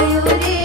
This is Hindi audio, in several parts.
वायुरे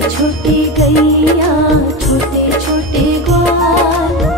छोटी गैया छोटे छोटे ग्वाल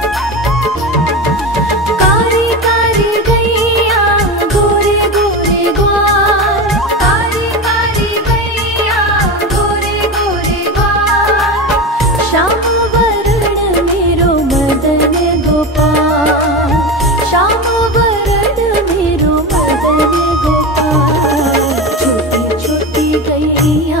किया